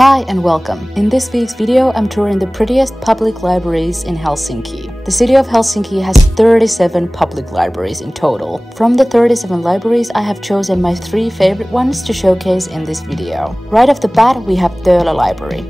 Hi and welcome. In this week's video, I'm touring the prettiest public libraries in Helsinki. The city of Helsinki has 37 public libraries in total. From the 37 libraries, I have chosen my three favorite ones to showcase in this video. Right off the bat, we have Töölö Library.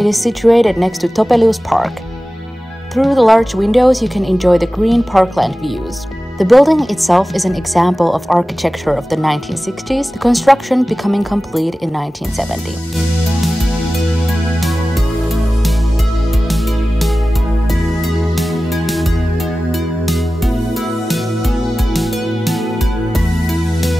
It is situated next to Topelius Park. Through the large windows, you can enjoy the green parkland views. The building itself is an example of architecture of the 1960s, the construction becoming complete in 1970.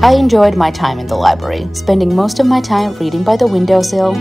I enjoyed my time in the library, spending most of my time reading by the windowsill,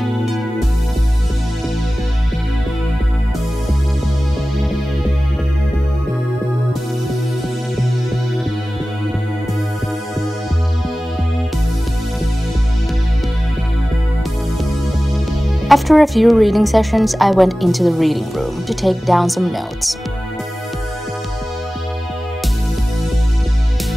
After a few reading sessions, I went into the reading room to take down some notes.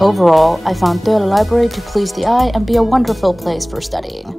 Mm-hmm. Overall, I found Töölö Library to please the eye and be a wonderful place for studying.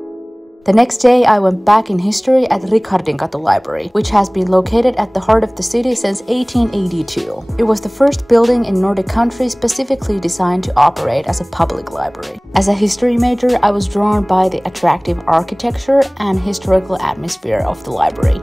The next day, I went back in history at Rikhardinkatu Library, which has been located at the heart of the city since 1882. It was the first building in Nordic countries specifically designed to operate as a public library. As a history major, I was drawn by the attractive architecture and historical atmosphere of the library.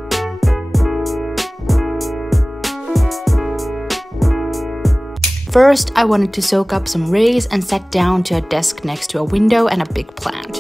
First, I wanted to soak up some rays and sat down to a desk next to a window and a big plant.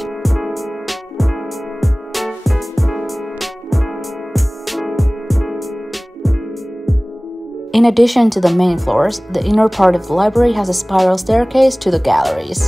In addition to the main floors, the inner part of the library has a spiral staircase to the galleries.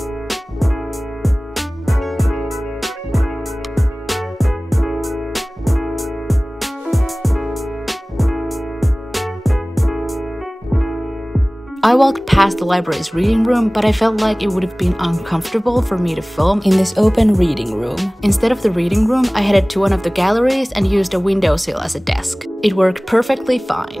I walked past the library's reading room, but I felt like it would have been uncomfortable for me to film in this open reading room. Instead of the reading room, I headed to one of the galleries and used a windowsill as a desk. It worked perfectly fine.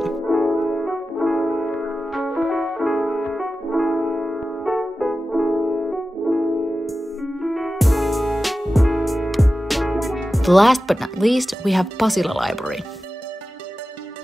The last but not least, we have Pasila Library.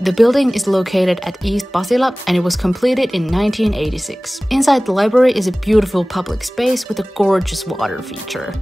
The building is located at East Pasila and it was completed in 1986. Inside the library is a beautiful public space with a gorgeous water feature.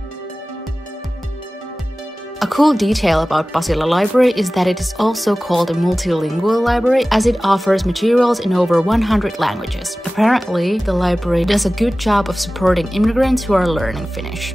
A cool detail about Pasila Library is that it is also called a multilingual library as it offers materials in over 100 languages. Apparently, the library does a good job of supporting immigrants who are learning Finnish.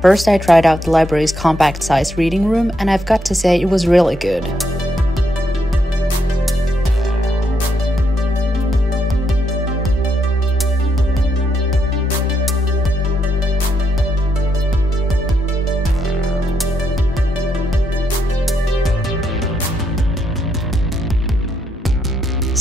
First, I tried out the library's compact size reading room, and I've got to say it was really good.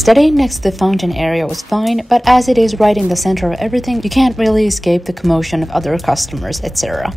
Studying next to the fountain area was fine, but as it is right in the center of everything, you can't really escape the commotion of other customers, etc.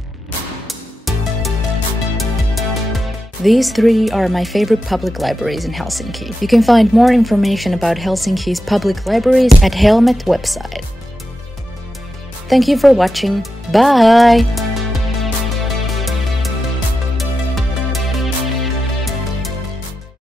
These three are my favorite public libraries in Helsinki. You can find more information about Helsinki's public libraries at Helmet website. Thank you for watching. Bye!